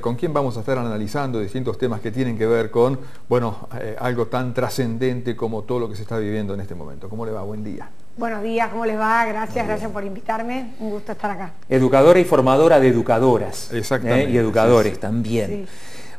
con quién vamos a estar analizando distintos temas que tienen que ver con, bueno, eh, algo tan trascendente como todo lo que se está viviendo en este momento. ¿Cómo le va? Buen día. Buenos días, ¿cómo les va? Gracias, gracias por invitarme. Un gusto estar acá. Educadora y formadora de educadoras. Exactamente. ¿eh? Y educadores también.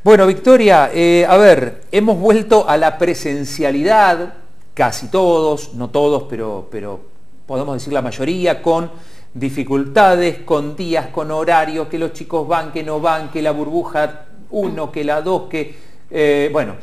Bueno, Victoria, eh, a ver, hemos vuelto a la presencialidad, casi todos, no todos, pero, pero podemos decir la mayoría, con dificultades, con días, con horarios, que los chicos van, que no van, que la burbuja uno, que la dos, que... Eh, bueno,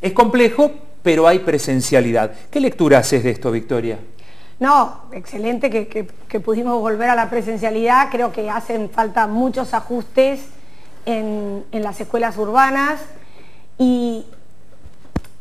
es complejo, pero hay presencialidad. ¿Qué lectura haces de esto, Victoria? No, excelente que, pudimos volver a la presencialidad. Creo que hacen falta muchos ajustes en, en las escuelas urbanas y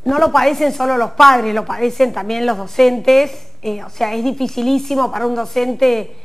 no lo padecen solo los padres, lo padecen también los docentes. Eh, o sea, es dificilísimo para un docente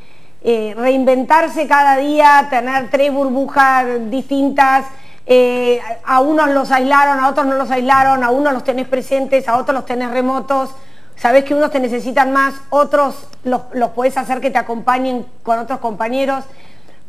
eh, reinventarse cada día, tener tres burbujas distintas, eh, a unos los aislaron, a otros no los aislaron, a unos los tenés presentes, a otros los tenés remotos, sabés que unos te necesitan más, otros los, los podés hacer que te acompañen con otros compañeros.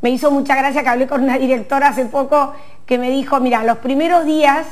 Me hizo mucha gracia que hablé con una directora hace poco que me dijo, mira, los primeros días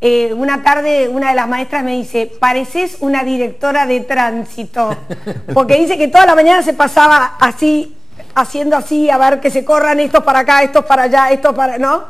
eh, una tarde una de las maestras me dice, pareces una directora de tránsito, porque dice que toda la mañana se pasaba así, haciendo así, a ver que se corran estos para acá, estos para allá, estos para... ¿no?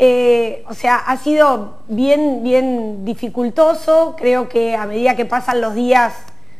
Eh, o sea, ha sido bien, bien dificultoso, creo que a medida que pasan los días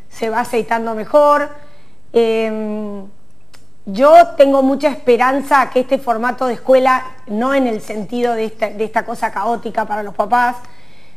se va aceitando mejor. Em, yo tengo mucha esperanza que este formato de escuela, no en el sentido de esta, cosa caótica para los papás,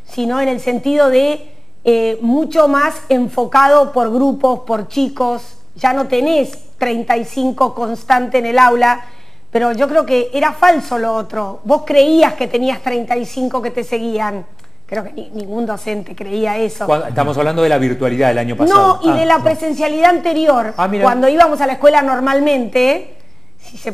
sino en el sentido de eh, mucho más enfocado por grupos, por chicos. Ya no tenés 35 constante en el aula, pero yo creo que era falso lo otro. Vos creías que tenías 35 que te seguían creo que ningún docente creía eso. Estamos hablando de la virtualidad del año pasado. No, y de ah, la presencialidad anterior. Ah, cuando íbamos a la escuela normalmente, si se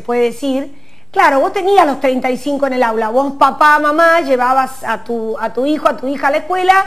puede decir, claro, vos tenías los 35 en el aula, vos papá, mamá, llevabas a tu, a tu hijo, a tu hija a la escuela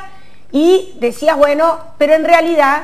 y decías, bueno, pero en realidad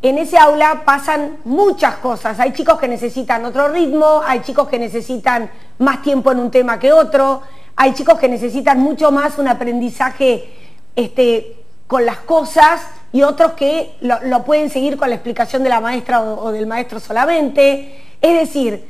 en ese aula pasan muchas cosas. Hay chicos que necesitan otro ritmo, hay chicos que necesitan más tiempo en un tema que otro, hay chicos que necesitan mucho más un aprendizaje este, con las cosas y otros que lo, pueden seguir con la explicación de la maestra o, del maestro solamente. Es decir,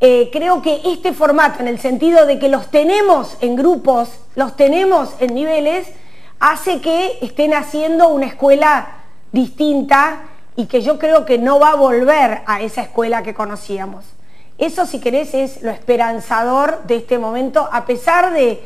eh, creo que este formato, en el sentido de que los tenemos en grupos, los tenemos en niveles, hace que estén haciendo una escuela distinta y que yo creo que no va a volver a esa escuela que conocíamos. Eso, si querés, es lo esperanzador de este momento, a pesar de,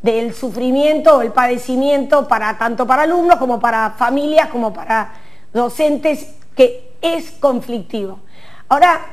del sufrimiento o el padecimiento para tanto para alumnos como para familias, como para docentes, que es conflictivo. Ahora,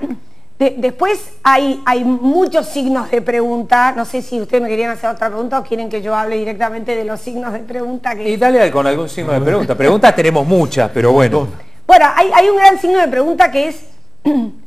después hay, hay muchos signos de pregunta. No sé si ustedes me querían hacer otra pregunta o quieren que yo hable directamente de los signos de pregunta. Que... Y dale con algún signo de pregunta. Preguntas tenemos muchas, pero bueno. Bueno, hay, hay un gran signo de pregunta que es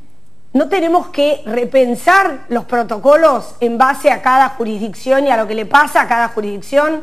¿No tenemos que repensar los protocolos en base a cada jurisdicción y a lo que le pasa a cada jurisdicción?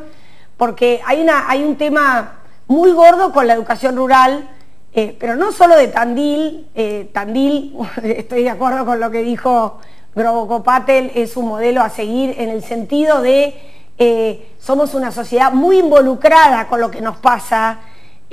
Porque hay, un tema muy gordo con la educación rural, eh, pero no solo de Tandil, eh, Tandil, estoy de acuerdo con lo que dijo Grobo Patel, es un modelo a seguir en el sentido de eh, somos una sociedad muy involucrada con lo que nos pasa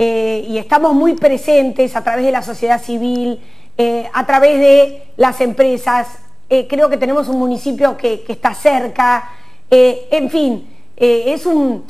y estamos muy presentes a través de la sociedad civil, eh, a través de las empresas. Eh, creo que tenemos un municipio que, está cerca. Eh, en fin, es un...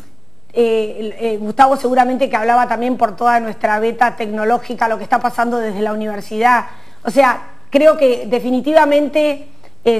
Gustavo seguramente que hablaba también por toda nuestra beta tecnológica, lo que está pasando desde la universidad. O sea, creo que definitivamente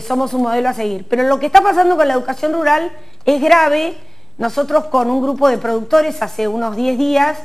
somos un modelo a seguir. Pero lo que está pasando con la educación rural es grave. Nosotros con un grupo de productores hace unos 10 días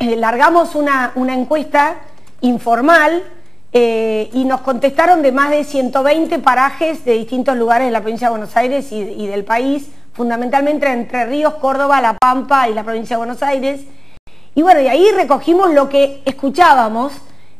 largamos una, una encuesta informal eh, y nos contestaron de más de 120 parajes de distintos lugares de la provincia de Buenos Aires y, del país, fundamentalmente entre Ríos, Córdoba, La Pampa y la provincia de Buenos Aires. Y bueno, y ahí recogimos lo que escuchábamos,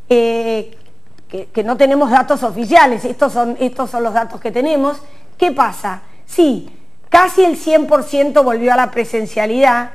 eh, que, no tenemos datos oficiales, estos son, estos son los datos que tenemos. ¿Qué pasa? Sí, casi el 100% volvió a la presencialidad,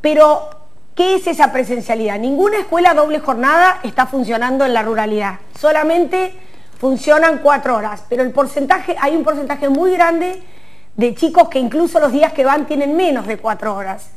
pero ¿Qué es esa presencialidad? Ninguna escuela doble jornada está funcionando en la ruralidad. Solamente funcionan cuatro horas, pero el porcentaje, hay un porcentaje muy grande de chicos que incluso los días que van tienen menos de cuatro horas.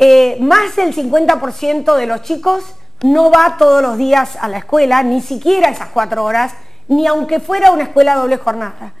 Eh, más del 50% de los chicos no va todos los días a la escuela, ni siquiera esas cuatro horas, ni aunque fuera una escuela doble jornada.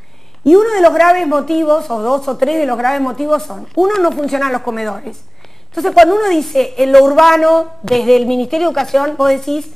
Y uno de los graves motivos, o dos o tres de los graves motivos son, uno, no funcionan los comedores. Entonces, cuando uno dice en lo urbano, desde el Ministerio de Educación, vos decís,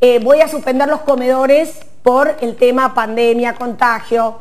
eh, voy a suspender los comedores por el tema pandemia, contagio.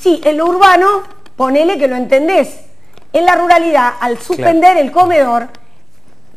Sí, en lo urbano, ponele que lo entendés. En la ruralidad, al suspender el comedor,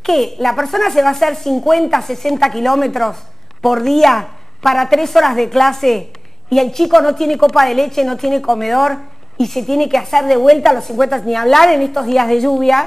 que la persona se va a hacer 50, 60 kilómetros por día para tres horas de clase y el chico no tiene copa de leche, no tiene comedor y se tiene que hacer de vuelta a los 50, ni hablar en estos días de lluvia.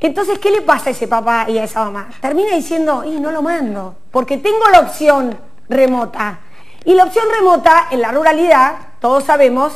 Entonces, ¿qué le pasa a ese papá y a esa mamá? Termina diciendo, y no lo mando, porque tengo la opción remota. Y la opción remota en la ruralidad, todos sabemos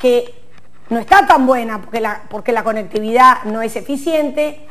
que no está tan buena porque la, porque la conectividad no es eficiente.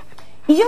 Y yo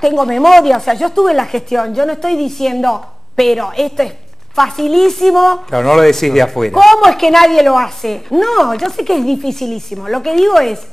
tengo memoria, o sea, yo estuve en la gestión, yo no estoy diciendo, pero esto es facilísimo. Claro, no lo decís de afuera. ¿Cómo es que nadie lo hace? No, yo sé que es dificilísimo. Lo que digo es,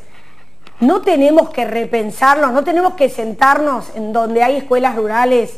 no tenemos que repensarlo, no tenemos que sentarnos en donde hay escuelas rurales,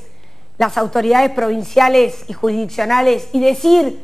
las autoridades provinciales y jurisdiccionales y decir,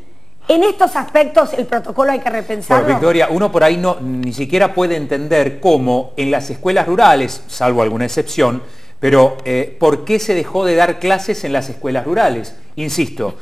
en estos aspectos el protocolo hay que repensarlo. Bueno, Victoria, uno por ahí no, ni siquiera puede entender cómo en las escuelas rurales, salvo alguna excepción, pero eh, ¿por qué se dejó de dar clases en las escuelas rurales? Insisto,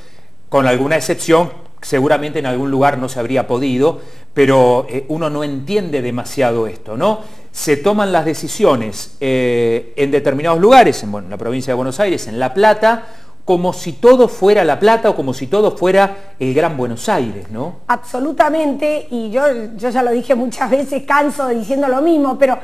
con alguna excepción, seguramente en algún lugar no se habría podido, pero eh, uno no entiende demasiado esto, ¿no? Se toman las decisiones eh, en determinados lugares, en, la provincia de Buenos Aires, en La Plata, como si todo fuera La Plata o como si todo fuera el Gran Buenos Aires, ¿no? Absolutamente, y yo, yo ya lo dije muchas veces, canso diciendo lo mismo, pero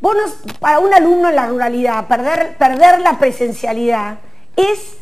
vos para un alumno en la ruralidad, perder, perder la presencialidad es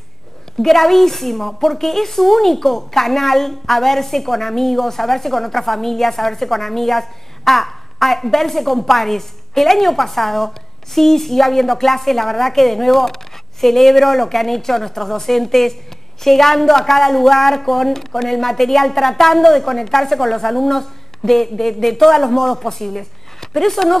gravísimo, porque es su único canal a verse con amigos, a verse con otras familias, a verse con amigas, a, verse con pares. El año pasado sí siguió habiendo clases, la verdad que de nuevo celebro lo que han hecho nuestros docentes, llegando a cada lugar con, con el material, tratando de conectarse con los alumnos de, de todos los modos posibles. Pero eso no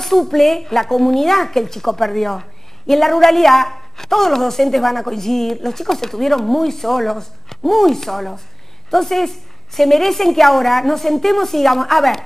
suple la comunidad que el chico perdió. Y en la ruralidad todos los docentes van a coincidir, los chicos estuvieron muy solos, muy solos. Entonces, se merecen que ahora nos sentemos y digamos, a ver,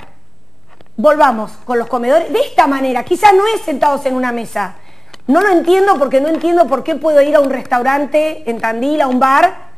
volvamos con los comedores de esta manera, quizás no es sentados en una mesa. No lo entiendo porque no entiendo por qué puedo ir a un restaurante en Tandil, a un bar,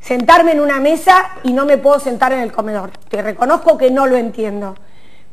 sentarme en una mesa y no me puedo sentar en el comedor. Te reconozco que no lo entiendo.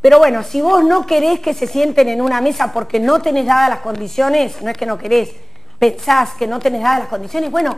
Pero bueno, si vos no querés que se sienten en una mesa porque no tenés dadas las condiciones, no es que no querés, pensás que no tenés dadas las condiciones, bueno,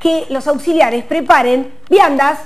que los auxiliares preparen viandas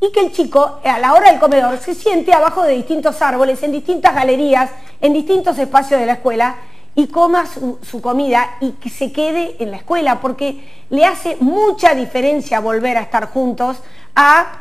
y que el chico a la hora del comedor se siente abajo de distintos árboles, en distintas galerías, en distintos espacios de la escuela y coma su, comida y que se quede en la escuela, porque le hace mucha diferencia volver a estar juntos a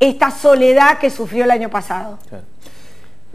esta soledad que sufrió el año pasado.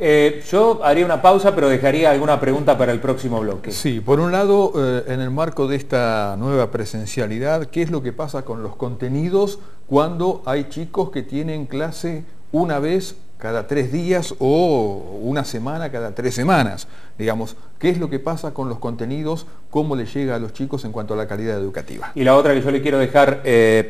Eh, yo haría una pausa, pero dejaría alguna pregunta para el próximo bloque. Sí, por un lado, eh, en el marco de esta nueva presencialidad, ¿qué es lo que pasa con los contenidos cuando hay chicos que tienen clase una vez cada tres días o una semana cada tres semanas? Digamos, ¿qué es lo que pasa con los contenidos? ¿Cómo le llega a los chicos en cuanto a la calidad educativa? Y la otra que yo le quiero dejar eh,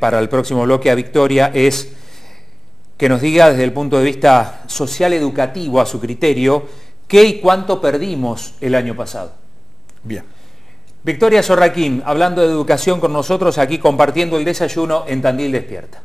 para el próximo bloque a Victoria es que nos diga desde el punto de vista social educativo a su criterio qué y cuánto perdimos el año pasado. Bien. Victoria Sorraquín, hablando de educación con nosotros aquí compartiendo el desayuno en Tandil Despierta.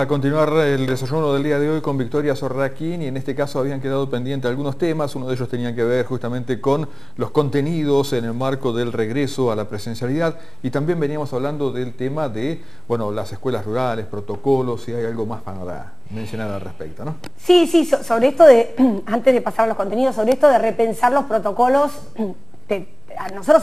A continuar el desayuno del día de hoy con Victoria Sorraquín y en este caso habían quedado pendientes algunos temas, uno de ellos tenía que ver justamente con los contenidos en el marco del regreso a la presencialidad. Y también veníamos hablando del tema de, bueno, las escuelas rurales, protocolos, si hay algo más para mencionar al respecto, ¿no? Sí, sí, sobre esto de, antes de pasar a los contenidos, sobre esto de repensar los protocolos, nosotros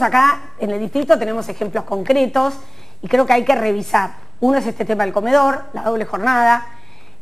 acá en el distrito tenemos ejemplos concretos y creo que hay que revisar uno es este tema del comedor, la doble jornada.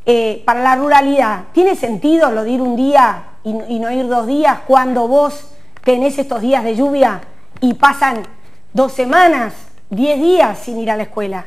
Eh, para la ruralidad, ¿tiene sentido lo de ir un día y, no ir dos días cuando vos tenés estos días de lluvia y pasan dos semanas, diez días sin ir a la escuela?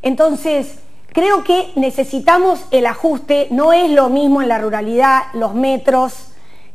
Entonces, creo que necesitamos el ajuste, no es lo mismo en la ruralidad, los metros,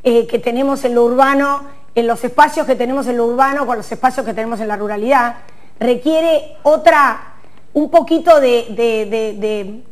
eh, que tenemos en lo urbano, en los espacios que tenemos en lo urbano con los espacios que tenemos en la ruralidad, requiere otra, un poquito de,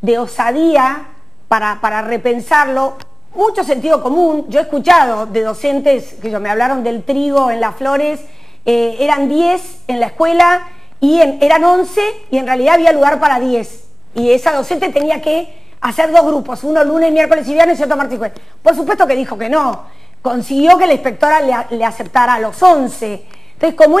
de, osadía para, para, repensarlo, mucho sentido común. Yo he escuchado de docentes que me hablaron del trigo en las flores, eh, eran 10 en la escuela y eran 11 y en realidad había lugar para 10. Y esa docente tenía que hacer dos grupos, uno lunes, miércoles y viernes y otro martes y jueves. Por supuesto que dijo que no, consiguió que la inspectora le, aceptara a los 11. Entonces, como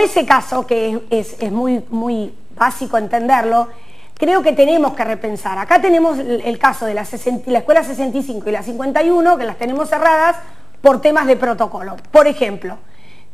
ese caso, que es, muy, muy básico entenderlo, creo que tenemos que repensar. Acá tenemos el, caso de la, la Escuela 65 y la 51, que las tenemos cerradas por temas de protocolo. Por ejemplo,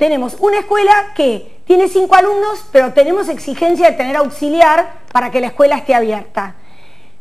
tenemos una escuela que tiene cinco alumnos, pero tenemos exigencia de tener auxiliar para que la escuela esté abierta.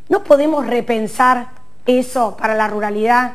¿No podemos repensar eso para la ruralidad?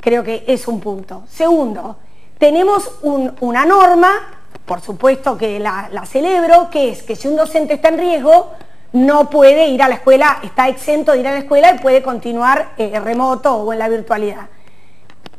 Creo que es un punto. Segundo, tenemos una norma, por supuesto que la, celebro, que es que si un docente está en riesgo, no puede ir a la escuela, está exento de ir a la escuela y puede continuar eh, remoto o en la virtualidad.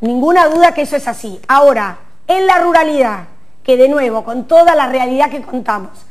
Ninguna duda que eso es así. Ahora, en la ruralidad, que de nuevo, con toda la realidad que contamos,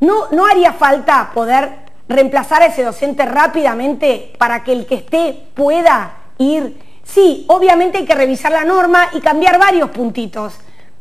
no, no haría falta poder reemplazar a ese docente rápidamente para que el que esté pueda ir. Sí, obviamente hay que revisar la norma y cambiar varios puntitos,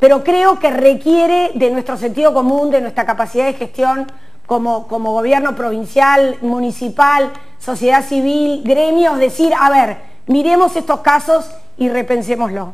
pero creo que requiere de nuestro sentido común, de nuestra capacidad de gestión como, como gobierno provincial, municipal, sociedad civil, gremios, decir, a ver, miremos estos casos y repensémoslo.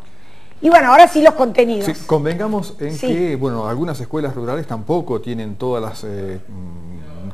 Y bueno, ahora sí los contenidos. Sí, convengamos en que, bueno, algunas escuelas rurales tampoco tienen todas las eh,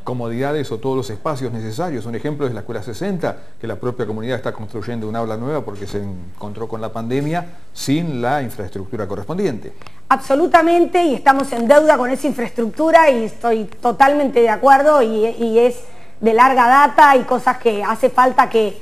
comodidades o todos los espacios necesarios. Un ejemplo es la Escuela 60, que la propia comunidad está construyendo una aula nueva porque se encontró con la pandemia sin la infraestructura correspondiente. Absolutamente, y estamos en deuda con esa infraestructura y estoy totalmente de acuerdo y, es de larga data y cosas que hace falta que...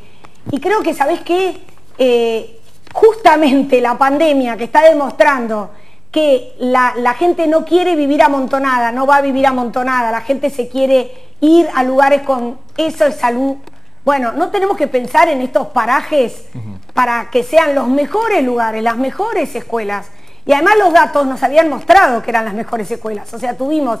Y creo que, ¿sabés qué? Eh, justamente la pandemia que está demostrando que la, gente no quiere vivir amontonada, no va a vivir amontonada, la gente se quiere ir a lugares con eso de salud. Bueno, no tenemos que pensar en estos parajes para que sean los mejores lugares, las mejores escuelas. Y además los datos nos habían mostrado que eran las mejores escuelas. O sea, tuvimos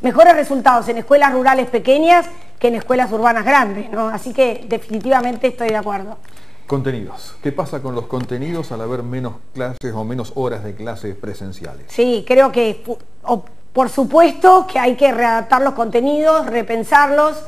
mejores resultados en escuelas rurales pequeñas que en escuelas urbanas grandes. ¿no? Así que definitivamente estoy de acuerdo. Contenidos. ¿Qué pasa con los contenidos al haber menos clases o menos horas de clases presenciales? Sí, creo que por supuesto que hay que readaptar los contenidos, repensarlos.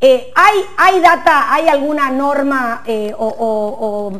Eh, ¿hay, ¿Hay data, hay alguna norma eh, o,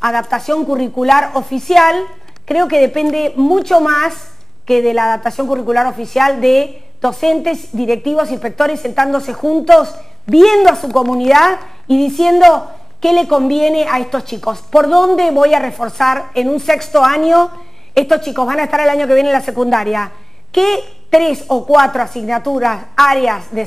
adaptación curricular oficial? Creo que depende mucho más que de la adaptación curricular oficial de docentes, directivos, inspectores sentándose juntos, viendo a su comunidad y diciendo ¿Qué le conviene a estos chicos? ¿Por dónde voy a reforzar en un sexto año? Estos chicos van a estar el año que viene en la secundaria. ¿Qué tres o cuatro asignaturas, áreas de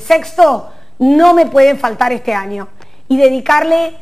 sexto no me pueden faltar este año? Y dedicarle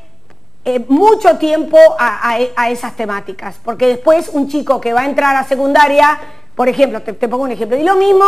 eh, mucho tiempo a, esas temáticas. Porque después un chico que va a entrar a secundaria, por ejemplo, te pongo un ejemplo, y lo mismo,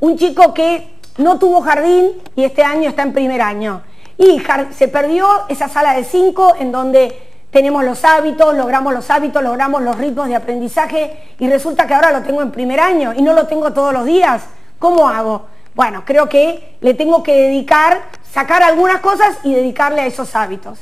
un chico que no tuvo jardín y este año está en primer año y se perdió esa sala de cinco en donde tenemos los hábitos, logramos los hábitos, logramos los ritmos de aprendizaje y resulta que ahora lo tengo en primer año y no lo tengo todos los días. ¿Cómo hago? Bueno, creo que le tengo que dedicar, sacar algunas cosas y dedicarle a esos hábitos.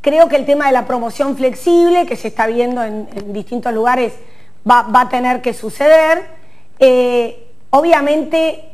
Creo que el tema de la promoción flexible, que se está viendo en, distintos lugares, va, a tener que suceder. Eh, obviamente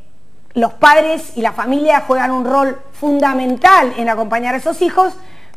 los padres y la familia juegan un rol fundamental en acompañar a esos hijos,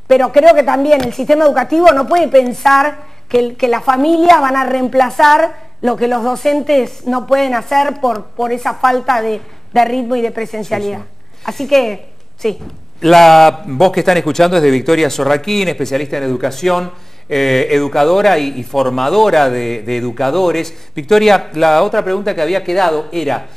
pero creo que también el sistema educativo no puede pensar que, que las familias van a reemplazar lo que los docentes no pueden hacer por, por esa falta de, ritmo y de presencialidad. Así que, sí. La voz que están escuchando es de Victoria Sorraquín, especialista en educación, eh, educadora y, formadora de, de, educadores. Victoria, la otra pregunta que había quedado era,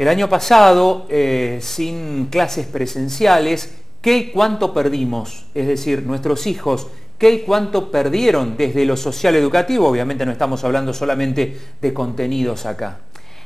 el año pasado, eh, sin clases presenciales, ¿qué y cuánto perdimos? Es decir, nuestros hijos, ¿qué y cuánto perdieron desde lo social educativo? Obviamente no estamos hablando solamente de contenidos acá.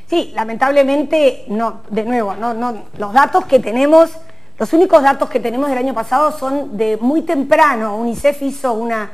Sí, lamentablemente, no, de nuevo, no, no, los datos que tenemos, los únicos datos que tenemos del año pasado son de muy temprano. UNICEF hizo una,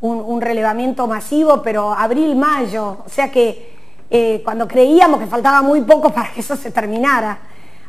un, relevamiento masivo, pero abril, mayo, o sea que eh, cuando creíamos que faltaba muy poco para que eso se terminara.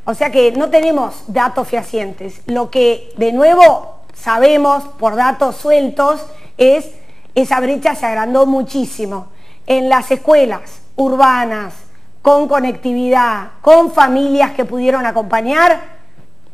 O sea que no tenemos datos fehacientes. Lo que de nuevo sabemos por datos sueltos es esa brecha se agrandó muchísimo. En las escuelas urbanas, con conectividad, con familias que pudieron acompañar,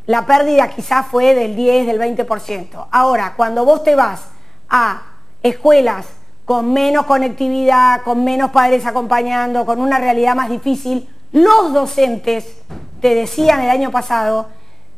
la pérdida quizás fue del 10, del 20%. Ahora, cuando vos te vas a escuelas con menos conectividad, con menos padres acompañando, con una realidad más difícil, los docentes, te decían el año pasado,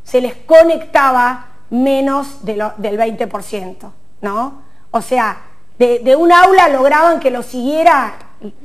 se les conectaba menos del 20%, ¿no? O sea, de, de un aula lograban que lo siguiera,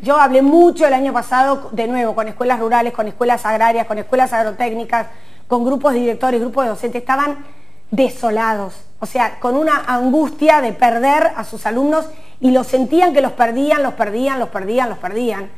yo hablé mucho el año pasado, de nuevo, con escuelas rurales, con escuelas agrarias, con escuelas agrotécnicas, con grupos de directores, grupos de docentes, estaban desolados, o sea, con una angustia de perder a sus alumnos y lo sentían que los perdían, los perdían, los perdían, los perdían.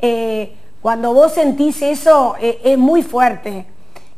Eh, cuando vos sentís eso eh, es muy fuerte.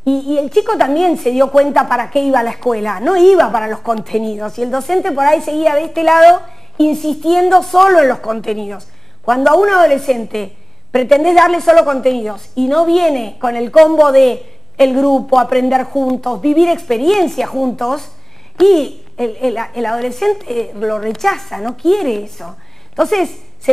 Y, el chico también se dio cuenta para qué iba a la escuela, no iba para los contenidos. Y el docente por ahí seguía de este lado insistiendo solo en los contenidos. Cuando a un adolescente pretendés darle solo contenidos y no viene con el combo de el grupo, aprender juntos, vivir experiencia juntos, y el, adolescente lo rechaza, no quiere eso. Entonces se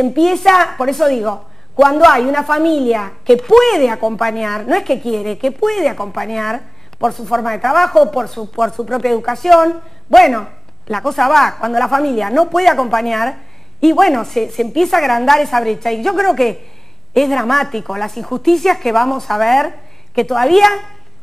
empieza, por eso digo, cuando hay una familia que puede acompañar, no es que quiere, que puede acompañar por su forma de trabajo, por su, por su propia educación, bueno, la cosa va, cuando la familia no puede acompañar, y bueno, se, se empieza a agrandar esa brecha. Y yo creo que es dramático, las injusticias que vamos a ver, que todavía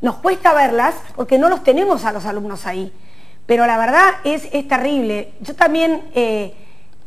nos cuesta verlas porque no los tenemos a los alumnos ahí. Pero la verdad es, es terrible. Yo también eh,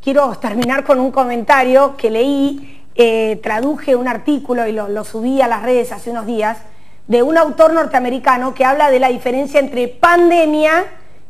quiero terminar con un comentario que leí, eh, traduje un artículo y lo, subí a las redes hace unos días, de un autor norteamericano que habla de la diferencia entre pandemia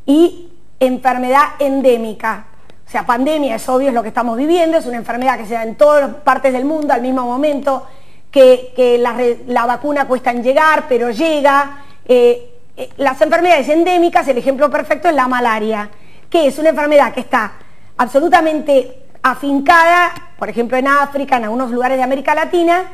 y enfermedad endémica. O sea, pandemia es obvio, es lo que estamos viviendo, es una enfermedad que se da en todas partes del mundo al mismo momento, que, la, vacuna cuesta en llegar, pero llega. Eh, las enfermedades endémicas, el ejemplo perfecto es la malaria, que es una enfermedad que está absolutamente afincada, por ejemplo en África, en algunos lugares de América Latina,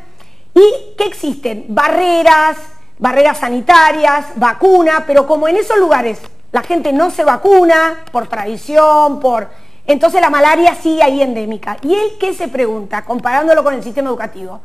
y que existen barreras, barreras sanitarias, vacuna, pero como en esos lugares la gente no se vacuna por tradición, por... Entonces la malaria sigue ahí endémica. ¿Y él qué se pregunta, comparándolo con el sistema educativo?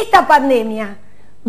esta pandemia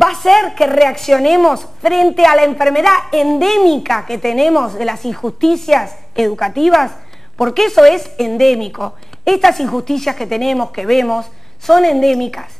va a hacer que reaccionemos frente a la enfermedad endémica que tenemos de las injusticias educativas, porque eso es endémico. Estas injusticias que tenemos, que vemos, son endémicas.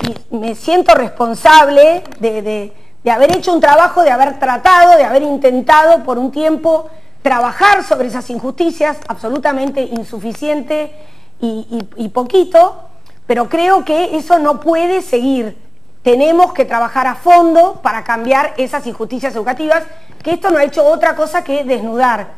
Y me siento responsable de, haber hecho un trabajo, de haber tratado, de haber intentado por un tiempo trabajar sobre esas injusticias, absolutamente insuficiente y poquito, pero creo que eso no puede seguir. Tenemos que trabajar a fondo para cambiar esas injusticias educativas, que esto no ha hecho otra cosa que desnudar.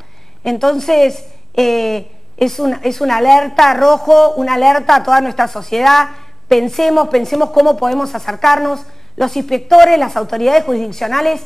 Entonces, eh, es, es una alerta rojo, una alerta a toda nuestra sociedad. Pensemos, pensemos cómo podemos acercarnos. Los inspectores, las autoridades jurisdiccionales,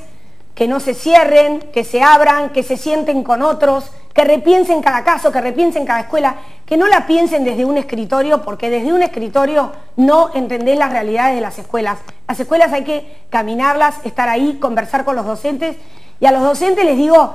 que no se cierren, que se abran, que se sienten con otros, que repiensen cada caso, que repiensen cada escuela, que no la piensen desde un escritorio, porque desde un escritorio no entendés las realidades de las escuelas. Las escuelas hay que caminarlas, estar ahí, conversar con los docentes, y a los docentes les digo,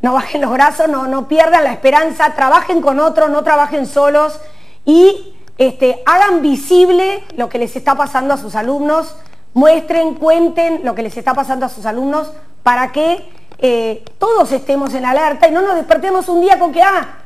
no bajen los brazos, no, no pierdan la esperanza, trabajen con otros, no trabajen solos, y este, hagan visible lo que les está pasando a sus alumnos, muestren, cuenten lo que les está pasando a sus alumnos, para que eh, todos estemos en alerta y no nos despertemos un día con que, ah,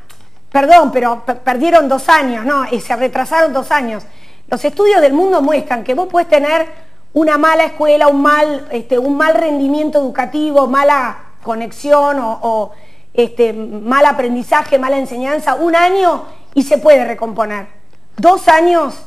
perdón, pero perdieron dos años, no, y se retrasaron dos años. Los estudios del mundo muestran que vos puedes tener una mala escuela, un mal, este, un mal rendimiento educativo, mala conexión o, este, mal aprendizaje, mala enseñanza, un año y se puede recomponer. Dos años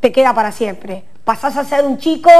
te queda para siempre. Pasás a ser un chico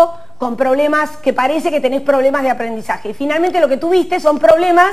con problemas que parece que tenés problemas de aprendizaje. Y finalmente lo que tuviste son problemas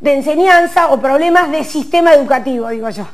de enseñanza o problemas de sistema educativo, digo yo.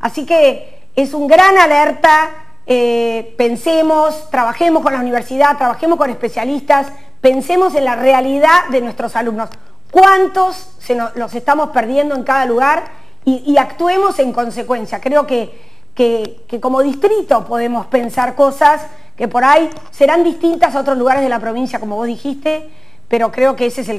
Así que es un gran alerta, eh, pensemos, trabajemos con la universidad, trabajemos con especialistas, pensemos en la realidad de nuestros alumnos. ¿Cuántos se los estamos perdiendo en cada lugar? y, actuemos en consecuencia. Creo que, que, como distrito podemos pensar cosas que por ahí serán distintas a otros lugares de la provincia, como vos dijiste, pero creo que ese es el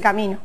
camino.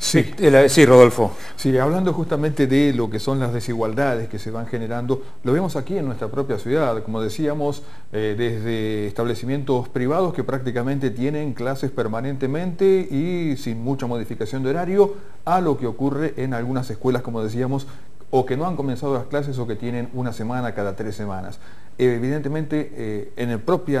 Sí. sí, Rodolfo. Sí, hablando justamente de lo que son las desigualdades que se van generando, lo vemos aquí en nuestra propia ciudad, como decíamos, eh, desde establecimientos privados que prácticamente tienen clases permanentemente y sin mucha modificación de horario, a lo que ocurre en algunas escuelas, como decíamos, o que no han comenzado las clases o que tienen una semana cada tres semanas. evidentemente, eh, en, el propia,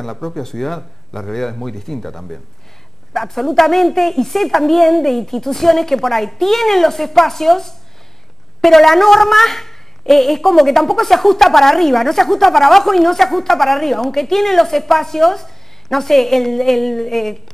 en la propia ciudad, la realidad es muy distinta también absolutamente, y sé también de instituciones que por ahí tienen los espacios, pero la norma eh, es como que tampoco se ajusta para arriba, no se ajusta para abajo y no se ajusta para arriba, aunque tienen los espacios, no sé, el, el,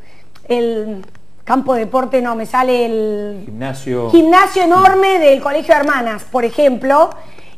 eh, campo de deporte, no, me sale el gimnasio, gimnasio enorme del Colegio de Hermanas, por ejemplo,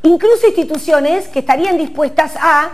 incluso instituciones que estarían dispuestas a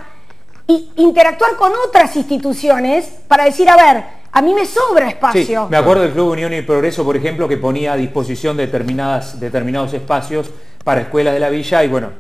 interactuar con otras instituciones para decir, a ver, a mí me sobra espacio. me acuerdo del Club Unión y Progreso, por ejemplo, que ponía a disposición determinadas, determinados espacios para escuelas de la villa y bueno.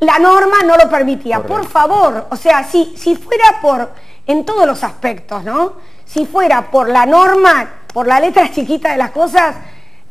La norma no lo permitía. Por favor, o sea, si, si fuera por, en todos los aspectos, ¿no? Si fuera por la norma, por la letra chiquita de las cosas,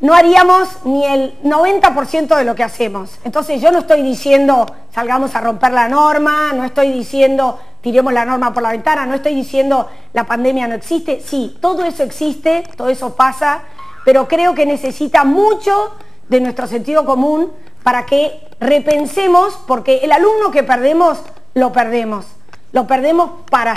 no haríamos ni el 90% de lo que hacemos. Entonces yo no estoy diciendo salgamos a romper la norma, no estoy diciendo tiremos la norma por la ventana, no estoy diciendo la pandemia no existe, sí, todo eso existe, todo eso pasa, pero creo que necesita mucho de nuestro sentido común para que repensemos, porque el alumno que perdemos, lo perdemos, lo perdemos para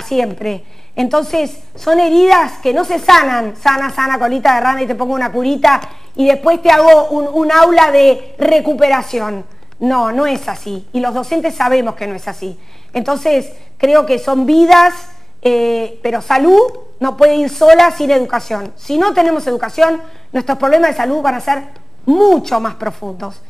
siempre. Entonces, son heridas que no se sanan, sana, sana, colita de rana y te pongo una curita y después te hago un, un aula de recuperación. No, no es así. Y los docentes sabemos que no es así. Entonces, creo que son vidas, eh, pero salud no puede ir sola sin educación. Si no tenemos educación, nuestros problemas de salud van a ser mucho más profundos.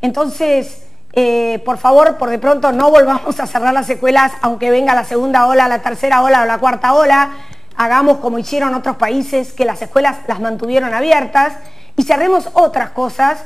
Entonces, eh, por favor, por de pronto no volvamos a cerrar las escuelas, aunque venga la segunda ola, la tercera ola o la cuarta ola. Hagamos como hicieron otros países, que las escuelas las mantuvieron abiertas y cerremos otras cosas,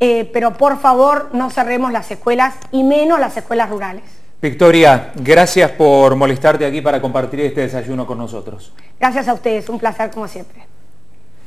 eh, pero por favor no cerremos las escuelas y menos las escuelas rurales. Victoria, gracias por molestarte aquí para compartir este desayuno con nosotros. Gracias a ustedes, un placer como siempre.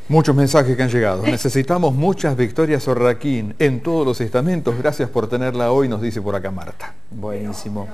Muchos mensajes que han llegado. Necesitamos muchas victorias Sorraquín en todos los estamentos. Gracias por tenerla hoy, nos dice por acá Marta. Buenísimo.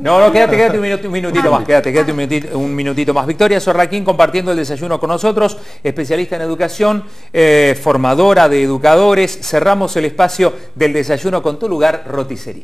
No, no, quédate, quédate un, minutito, más, quédate, quédate un minutito, más. Victoria Sorraquín compartiendo el desayuno con nosotros, especialista en educación, eh, formadora de educadores. Cerramos el espacio del desayuno con tu lugar, roticería.